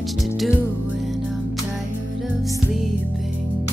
much to do, and I'm tired of sleeping.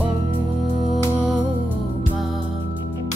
Oh, Mom,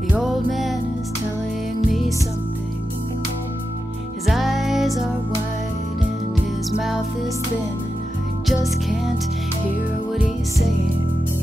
the old man is telling me something. His eyes are wide and his mouth is thin, and I just can't hear what he's saying.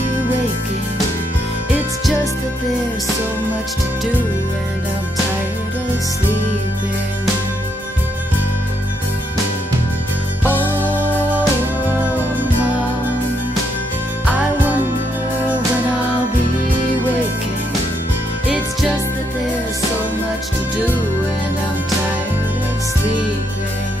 Much to do, and I'm tired of sleeping.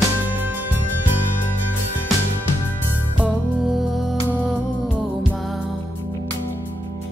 Oh, Mom,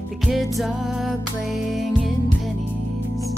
the kids are playing in pennies.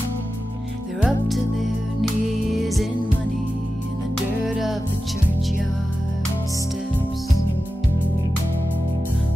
They're up to their knees in money in the dirt of the churchyard steps.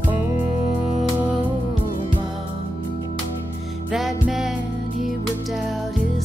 Oh, Mom, that man, he ripped out his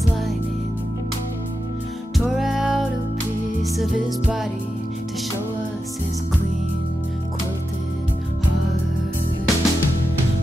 piece of his body to show us his clean, quilted heart.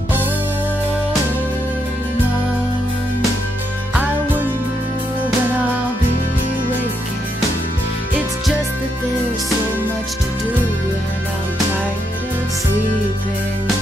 Oh, Mom, I wonder when I'll be waking. It's just that there's so much to do, and I'm tired of sleeping.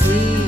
Tired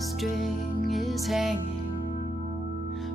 string is hanging.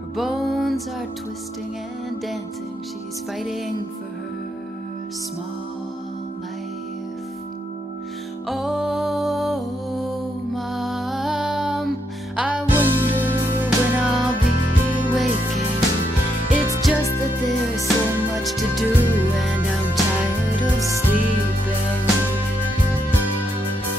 Her bones are twisting and dancing. She's fighting for her small